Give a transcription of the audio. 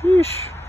Sheesh.